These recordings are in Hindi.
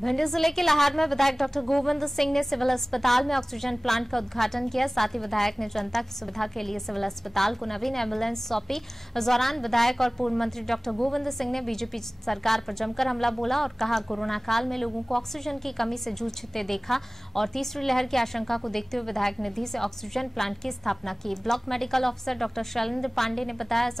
भिंडी ज़िले के लाहौर में विधायक डॉक्टर गोविंद सिंह ने सिविल अस्पताल में ऑक्सीजन प्लांट का उद्घाटन किया। साथ ही विधायक ने जनता की सुविधा के लिए सिविल अस्पताल को नवीन एंबुलेंस सौंपी। इस दौरान विधायक और पूर्व मंत्री डॉक्टर गोविंद सिंह ने बीजेपी सरकार पर जमकर हमला बोला और कहा, कोरोना काल में लोगों को ऑक्सीजन की कमी से जूझते देखा और तीसरी लहर की आशंका को देखते हुए विधायक निधि से ऑक्सीजन प्लांट की स्थापना की। Block medical officer doctor Shailendra Pandey ने बताया, इस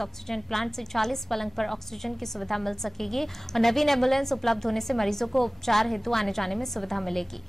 ऑक्सीजन प्लांट से चालीस पलंग पर ऑक्सीजन की सुविधा मिल सकेगी और नवीन एंबुलेंस उपलब्ध होने से मरीजों को उपचार हेतु आने जाने में सुविधा मिलेगी।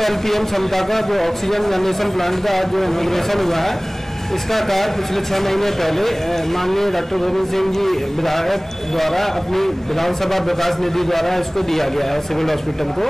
एलपीएम क्षमता का जो ऑक्सीजन जनरेशन प्लांट का जो इनोग्रेशन हुआ है, इसका कार्य पिछले छह महीने पहले माननीय डॉक्टर गोविंद सिंह जी विधायक द्वारा अपनी विधानसभा विकास निधि द्वारा इसको दिया गया है, सिविल हॉस्पिटल को।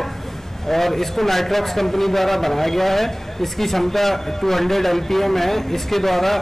और इसको नाइट्रॉक्स कंपनी द्वारा बनाया गया है। इसकी क्षमता 200 हंड्रेड है। इसके द्वारा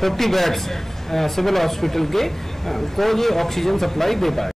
फोर्टी बेड्स सिविल हॉस्पिटल के को ये ऑक्सीजन सप्लाई दे पाए।